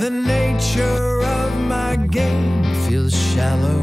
The nature of my game feels shallow.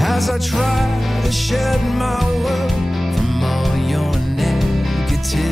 As I try to shed my world from all your negativity,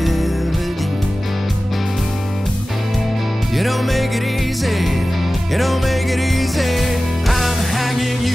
you don't make it easy. You don't make it easy. I'm hanging you.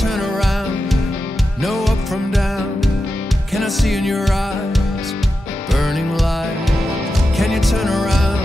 turn around, know up from down. Can I see in your eyes burning light? Can you turn around,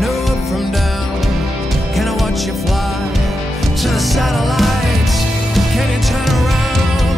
know up from down? Can I watch you fly to the satellites? Can you turn around,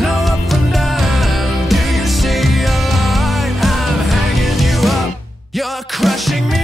know up from down? Do you see a light? I'm hanging you up. You're crushing me.